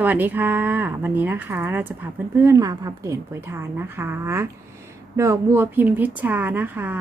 สวัสดีค่ะ วันนี้นะคะเราจะพาเพื่อนๆมาพับเหรียญปรยทานนะคะ ดอกบัวพิมพ์พิชชานะคะ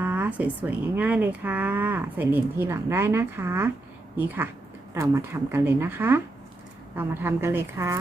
สวยๆง่าย ๆเลยค่ะ ใส่เหรียญทีหลังได้นะคะ นี่ค่ะ เรามาทำกันเลยนะคะ เรามาทำกันเลยค่ะ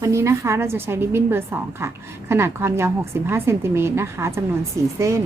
วันนี้นะคะเราจะใช้ริบบิ้นเบอร์ 2 ค่ะ ขนาดความยาว 65เซนติเมตรนะคะจำนวน 4 เส้น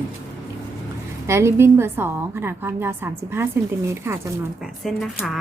และริบบิ้นเบอร์ 2 ขนาดความยาว 35เซนติเมตรค่ะจำนวน 8 เส้นนะคะ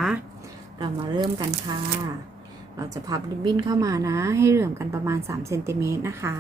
เรามาเริ่มกันค่ะ เราจะพับริบบิ้นเข้ามานะ ให้เหลื่อมกันประมาณ3เซนติเมตรนะคะ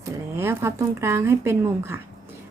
เสร็จแล้วพับตรงกลางให้เป็นมุมค่ะ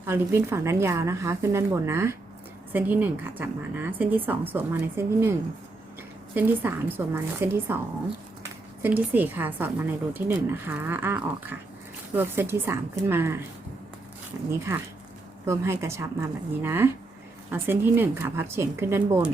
เอาริบบิ้นฝั่งด้านยาวนะคะ ขึ้นด้านบนนะ เส้นที่ 1 ค่ะจับมานะ เส้นที่ 2 สวมมาในเส้นที่ 1 เส้นที่ 3 สวมมาในเส้นที่ 2 เส้นที่ 4 ค่ะ สอดมาในรูที่ 1 นะคะ อ้าออกค่ะ รวบเส้นที่ 3 ขึ้นมาแบบนี้ค่ะ รวมให้กระชับมาแบบนี้นะ เอาเส้นที่ 1 ค่ะ พับเฉียงขึ้นด้านบน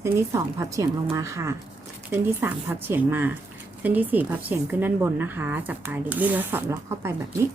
เส้นที่ 2 พับเฉียงลงมาค่ะ เส้นที่3พับเฉียงมา เส้นที่4พับเฉียงขึ้นด้านบนนะคะ จับปลายริบบิ้นแล้วสอดล็อกเข้าไปแบบนี้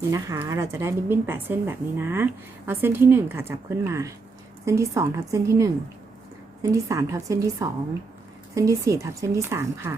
นี่นะคะ เราจะได้ริบบิ้น8เส้นแบบนี้นะ เอาเส้นที่1ค่ะจับขึ้นมา เส้นที่2ทับเส้นที่1เส้นที่3ทับเส้นที่2เส้นที่4ทับเส้นที่3ค่ะ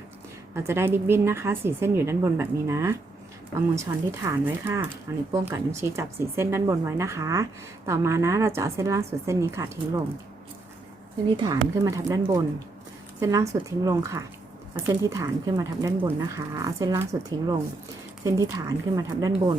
เราจะได้ริบบิ้นนะคะ4เส้นอยู่ด้านบนแบบนี้นะเอามือช้อนที่ฐานไว้ค่ะ เอานิ้วโป้งกับนิ้วชี้จับ4เส้นด้านบนไว้นะคะ ต่อมานะเราจะเอาเส้นล่างสุดเส้นนี้ค่ะทิ้งลง เส้นที่ฐานขึ้นมาทับด้านบน เส้นล่างสุดทิ้งลงค่ะ เอาเส้นที่ฐานขึ้นมาทับด้านบนนะคะ เอาเส้นล่างสุดทิ้งลง เส้นที่ฐานขึ้นมาทับด้านบน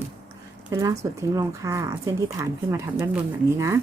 เส้นล่างสุดทิ้งลงค่ะ เอาเส้นที่ฐานขึ้นมาทับด้านบนแบบนี้นะ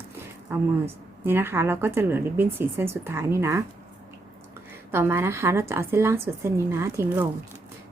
เอามือนี่นะคะเราก็จะเหลือริบบิ้นสีเส้นสุดท้ายนี่นะ ต่อมานะคะเราจะเอาเส้นล่างสุดเส้นนี้นะ ทิ้งลง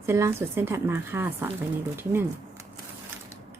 เส้นล่างสุดเส้นถัดมาค่ะ สอดไปในรูที่หนึ่ง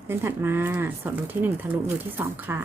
เส้นถัดมาสอดรูที่หนึ่งทะลุรูที่สองค่ะ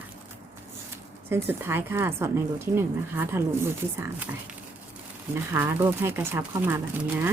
เส้นสุดท้ายค่ะ สอดในรูที่หนึ่งนะคะ ทะลุรูที่สามไป นะคะ รวบให้กระชับเข้ามาแบบนี้นะ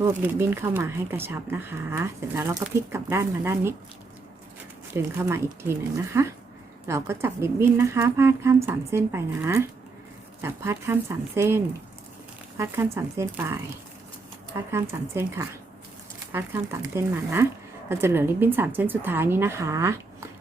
รวบริบบิ้นเข้ามาให้กระชับนะคะ เสร็จแล้วเราก็พลิกกลับด้านมาด้านนี้ ดึงเข้ามาอีกทีหนึ่งนะคะ เราก็จับริบบิ้นนะคะ พาดข้ามสามเส้นไปนะ จับพาดข้ามสามเส้น พาดข้ามสามเส้นไป พาดข้ามสามเส้นค่ะ พาดข้ามสามเส้นมานะ เราจะเหลือริบบิ้นสามเส้นสุดท้ายนี้นะคะ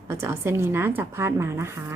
เราจะเอาเส้นนี้นะ จับพาดมานะคะ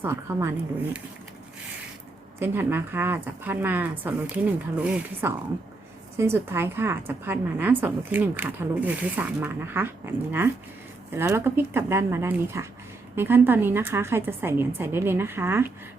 สอดเข้ามาในรูนี้ ส้นถัดมาค่ะจับพาดมาสอดรูที่หนึ่งทะลุรูที่สองเส้นสุดท้ายค่ะจับพาดมานะสอดรูที่หนึ่งค่ะ ทะลุรูที่สามมานะคะ แบบนี้นะ เสร็จแล้วเราก็พลิกกลับด้านมาด้านนี้ค่ะ ในขั้นตอนนี้นะคะ ใครจะใส่เหรียญใส่ได้เลยนะคะ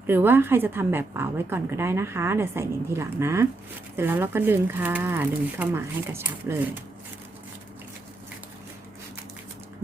หรือว่าใครจะทำแบบเปล่าไว้ก่อนก็ได้นะคะเดี๋ยวใส่เหรียญทีหลังนะ เสร็จแล้วเราก็ดึงค่ะ ดึงเข้ามาให้กระชับเลย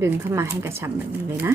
ดึงเข้ามาให้กระชับแบบนี้เลยนะ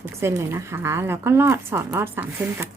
ทุกเส้นเลยนะคะ แล้วก็ลอดสอดลอดสามเส้นกลับ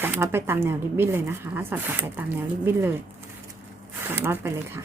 สอดลอดไปตามแนวริบบิ้นเลยนะคะ สอดกลับไปตามแนวริบบิ้นเลยสอดลอดไปเลยค่ะ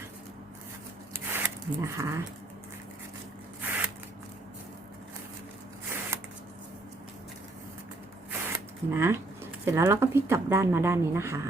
นี่นะคะ นะ เสร็จแล้วเราก็พลิกกลับด้านมาด้านนี้นะคะ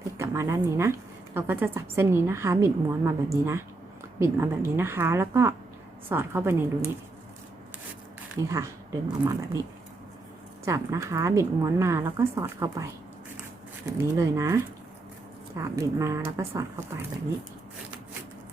พลิกกลับมาด้านนี้นะ เราก็จะจับเส้นนี้นะคะ บิดม้วนมาแบบนี้นะ บิดมาแบบนี้นะคะ แล้วก็สอดเข้าไปในรูนี้ นี่ค่ะ ดึงออกมาแบบนี้ จับนะคะ บิดม้วนมาแล้วก็สอดเข้าไป แบบนี้เลยนะ จับบิดมาแล้วก็สอดเข้าไปแบบนี้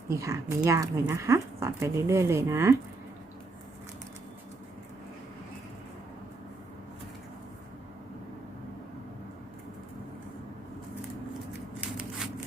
นี่ค่ะไม่ยากเลยนะคะ สอดไปเรื่อย ๆ เลยนะ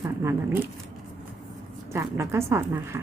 สอดมาแบบนี้ จับแล้วก็สอดมาค่ะ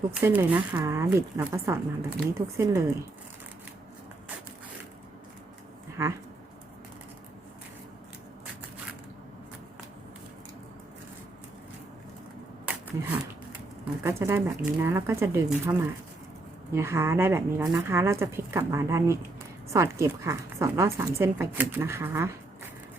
ทุกเส้นเลยนะคะ บิดแล้วก็สอดมาแบบนี้ทุกเส้นเลยนะคะ นี่ค่ะมันก็จะได้แบบนี้นะแล้วก็จะดึงเข้ามานี่นะคะ ได้แบบนี้แล้วนะคะ เราจะพลิกกลับมาด้านนี้ สอดเก็บค่ะ สอดลอดสามเส้นไปเก็บนะคะ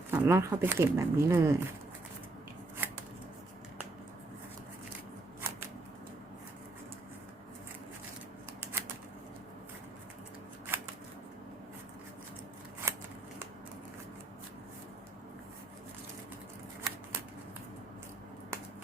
สอดลอดเข้าไปเก็บแบบนี้เลย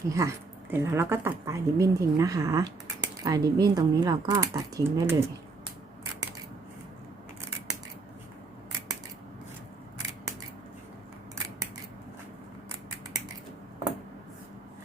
นี่ค่ะ ร็จแล้วเราก็ตัดปลายริบบิ้นทิ้งนะคะ ปลายริบบิ้นตรงนี้เราก็ตัดทิ้งได้เลย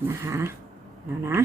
นะคะแล้วนะ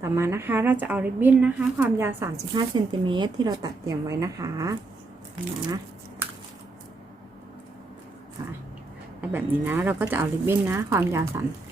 ต่อมานะคะเราจะเอาริบบิ้นนะคะ ความยาว 35เซนติเมตรที่เราตัดเตรียมไว้นะคะนะค่ะ ได้ แบบนี้นะ เราก็จะเอาริบบิ้นนะ ความยาว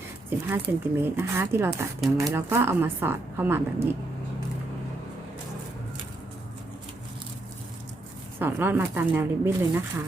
35เซนติเมตรนะคะ ที่เราตัดเตรียมไว้เราก็เอามาสอดเข้ามาแบบนี้ สอดลอดมาตามแนวริบบิ้นเลยนะคะ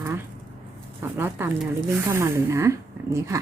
สอดลอดตามแนวริบบิ้นเข้ามาเลยนะ แบบนี้ค่ะ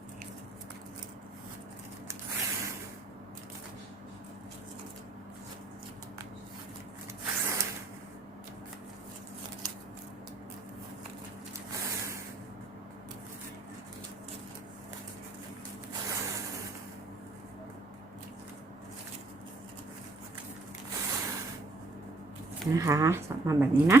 นะคะสอดมาแบบนี้นะ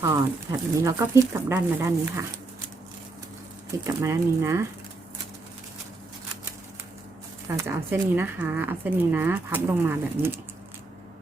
พอแบบนี้เราก็พลิกกลับด้านมาด้านนี้ค่ะพลิกกลับมาด้านนี้นะ เราจะเอาเส้นนี้นะคะ เอาเส้นนี้นะ พับลงมาแบบนี้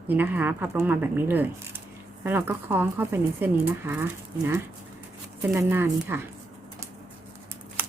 นี่นะคะ พับลงมาแบบนี้เลย แล้วเราก็คล้องเข้าไปในเส้นนี้นะคะนี่นะเส้นด้านหน้านี้ค่ะ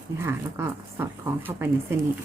นี่ค่ะ แล้วก็สอดคล้องเข้าไปในเส้นนี้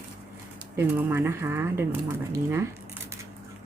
ดึงลงมานะคะ ดึงลงมาแบบนี้นะ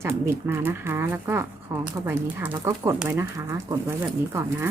จับบิดมานะคะ แล้วก็ คล้องเข้าไปนี้ค่ะ แล้วก็กดไว้นะคะ กดไว้แบบนี้ก่อนนะ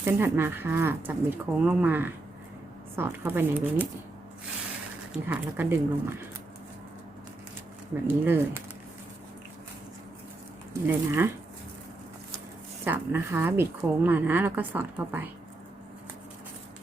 เส้นถัดมาค่ะ จับบิดโค้งลงมา สอดเข้าไปในรูนี้นี่ค่ะ แล้วก็ดึงลงมา แบบนี้เลยนี่เลยนะ จับนะคะ บิดโค้งมานะ แล้วก็สอดเข้าไป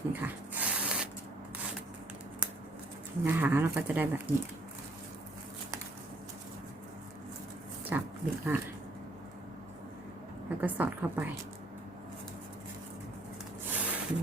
นี่ค่ะนะคะเราก็จะได้แบบนี้ จับบิดมา แล้วก็สอดเข้าไป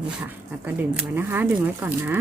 นี่ค่ะ แล้วก็ดึงไว้นะคะ ดึงไว้ก่อนนะ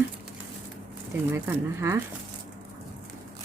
ดึงไว้ก่อนนะคะ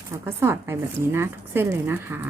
เราก็สอดไปแบบนี้นะทุกเส้นเลยนะคะ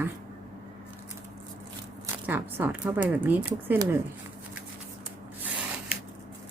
จับสอดเข้าไปแบบนี้ทุกเส้นเลย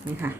นี่ค่ะ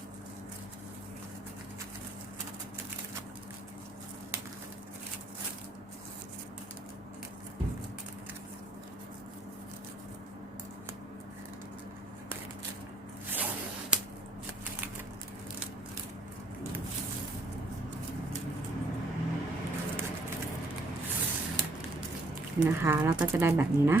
นะคะเราก็จะได้แบบนี้นะ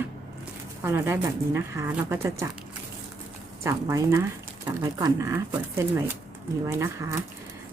พอเราได้แบบนี้นะคะ เราก็จะจับจับไว้นะ จับไว้ก่อนนะ เปิดเส้นไว้นี้ไว้นะคะ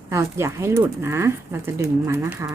เราอยากให้หลุดนะ เราจะดึงมานะคะ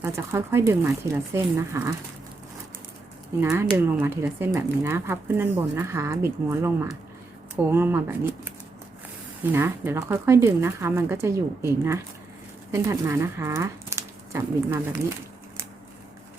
เราจะค่อยๆดึงมาทีละเส้นนะคะนี่นะ ดึงลงมาทีละเส้นแบบนี้นะ พับขึ้นด้านบนนะคะ บิดม้วนลงมา โค้งลงมาแบบนี้ นี่นะ เดี๋ยวเราค่อยๆดึงนะคะ มันก็จะอยู่เองนะ เส้นถัดมานะคะ จับบิดมาแบบนี้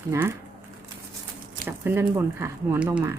นี่นะ จับขึ้นด้านบนค่ะม้วนลงมา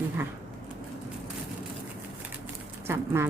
นี่ค่ะ จับมา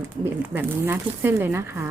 แบบนี้นะทุกเส้นเลยนะคะ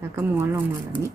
แล้วก็ม้วนลงมาแบบนี้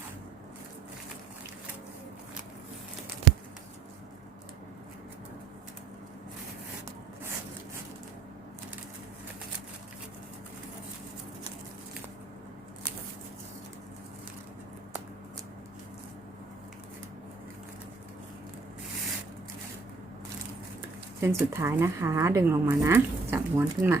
ส้นสุดท้ายนะคะ ดึงลงมานะ จับม้วนขึ้นมา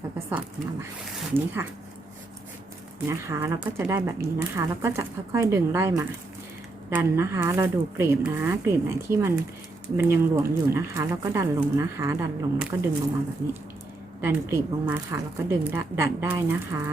แล้วก็สอดลงมาแบบนี้ค่ะ นะคะ เราก็จะได้แบบนี้นะคะ แล้วก็จะค่อยๆดึงไล่มา ดันนะคะ เราดูกรีบนะกรีบไหนที่มันมันยังหลวมอยู่นะคะ แล้วก็ดันลงนะคะ ดันลงแล้วก็ดึงลงมาแบบนี้ ดันกรีบลงมาค่ะ แล้วก็ดึงดัดได้นะคะ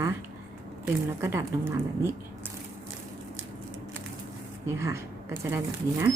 ดึงแล้วก็ดัดลงมาแบบนี้ นี่ค่ะ ก็จะได้แบบนี้นะ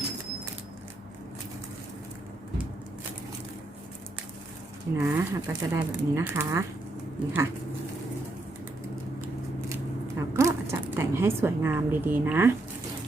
นะก็จะได้แบบนี้นะคะ นี่ค่ะเราก็จับแต่งให้สวยงามดีๆนะ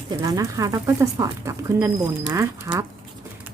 เสร็จแล้วนะคะเราก็จะสอดกลับขึ้นด้านบนนะ พับ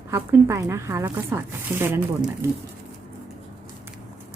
พับขึ้นไปนะคะ แล้วก็สอดกลับขึ้นไปด้านบนแบบนี้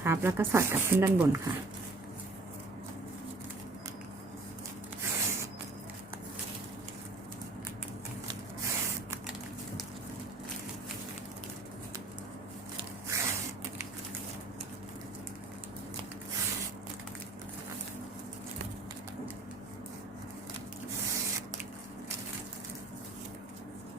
พับแล้วก็สอดกลับขึ้นด้านบนค่ะ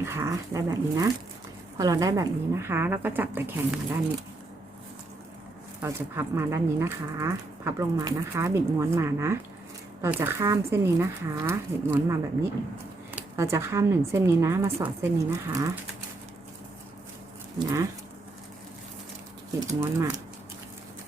นะคะ ได้แบบนี้นะ พอเราได้แบบนี้นะคะ เราก็จับตะแคงมาด้านนี้ เราจะพับมาด้านนี้นะคะ พับลงมานะคะ บิดม้วนมานะ เราจะข้ามเส้นนี้นะคะ บิดม้วนมาแบบนี้ เราจะข้ามหนึ่งเส้นนี้นะ มาสอดเส้นนี้นะคะ นะ บิดม้วนมา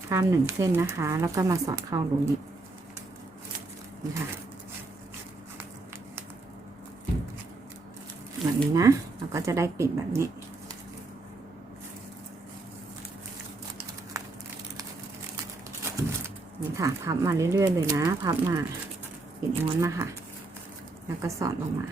ข้ามหนึ่งเส้นนะคะ แล้วก็มาสอดเข้าตรงนี้นี่ค่ะ แบบนี้นะเราก็จะได้ปิดแบบนี้นี่ค่ะพับมาเรื่อยๆเลยนะ พับมาปิดม้วนมาค่ะ แล้วก็สอดลงมา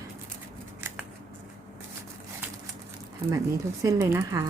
ทำแบบนี้ทุกเส้นเลยนะคะ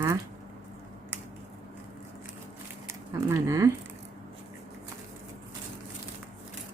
พับมานะ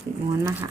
ปิดม้วนมาค่ะ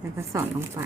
แล้วก็สอดลงไป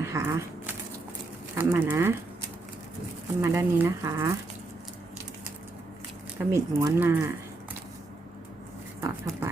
นะคะทำมานะทำมาด้านนี้นะคะก็บิดม้วนมาสอดเข้าไป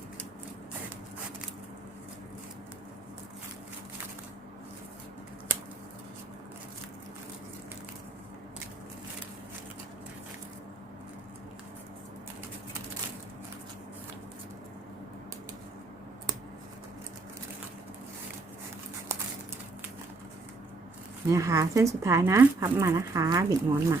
นี่นะคะเส้นสุดท้ายนะ พับมานะคะ บิดม้วนมา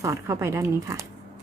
สอดเข้าไปด้านนี้ค่ะ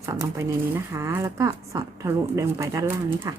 สอดลงไปในนี้นะคะ แล้วก็สอดทะลุลงไปด้านล่างนี้ค่ะ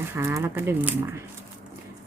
นะคะ แล้วก็ดึงลงมา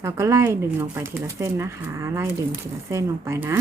เราก็ไล่ดึงลงไปทีละเส้นนะคะ ไล่ดึงทีละเส้นลงไปนะ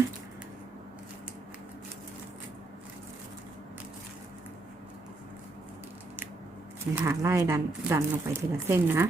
นะคะไล่ดันดันลงไปทีละเส้นนะ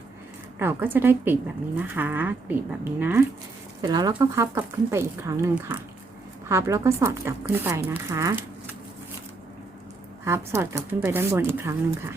เราก็จะได้กลีบแบบนี้นะคะกลีบแบบนี้นะ เสร็จแล้วเราก็พับกลับขึ้นไปอีกครั้งหนึ่งค่ะ พับแล้วก็สอดกลับขึ้นไปนะคะ พับสอดกลับขึ้นไปด้านบนอีกครั้งหนึ่งค่ะ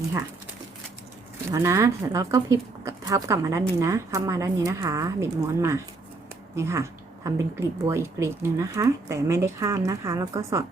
นี่ค่ะ แล้วนะแล้วก็พลิกพับกลับมาด้านนี้นะ พับมาด้านนี้นะคะ บิดม้วนมานี่ค่ะทำเป็นกลีบบัวอีกกลีบหนึ่งนะคะ แต่ไม่ได้ข้ามนะคะ แล้วก็สอด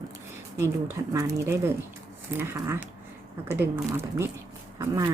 ในรูถัดมานี้ได้เลยนะคะ แล้วก็ดึงลงมาแบบนี้พับมา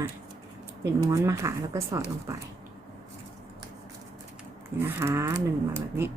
บิดม้วนมาค่ะ แล้วก็สอดลงไปนี่นะคะดึงมาแบบนี้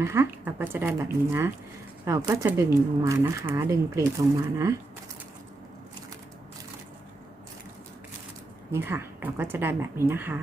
นะคะ เราก็จะได้แบบนี้นะ เราก็จะดึงลงมานะคะ ดึงกลีบลงมานะ นี่ค่ะ เราก็จะได้แบบนี้นะคะ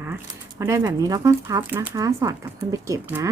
พอได้แบบนี้เราก็พับนะคะ สอดกลับขึ้นไปเก็บนะ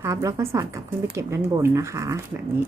พับแล้วก็สอดกลับขึ้นไปเก็บด้านบนนะคะ แบบนี้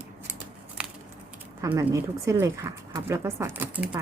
ทำแบบนี้ทุกเส้นเลยค่ะ พับแล้วก็สอดกลับขึ้นไป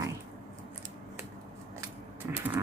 นะคะ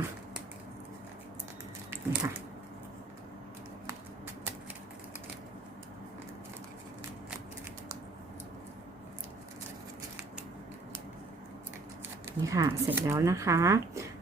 นี่ค่ะ นี่ค่ะ เสร็จแล้วนะคะ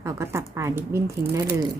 เราก็ตัดปลายริบบิ้นทิ้งได้เลย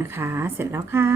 นะคะ เสร็จแล้วค่ะ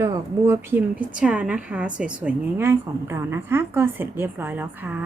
ดอกบัวพิมพ์พิชานะคะ สวยๆ ง่าย ๆ ของเรานะคะ ก็เสร็จเรียบร้อยแล้วค่ะ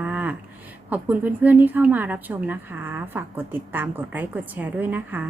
อบคุณเพื่อนๆที่เข้ามารับชมนะคะ ฝากกดติดตามกดไลค์กดแชร์ด้วยนะคะ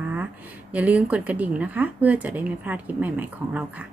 อย่าลืมกดกระดิ่งนะคะ เพื่อจะได้ไม่พลาดคลิปใหม่ ๆของเราค่ะ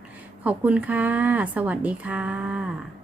ขอบคุณค่ะ สวัสดีค่ะ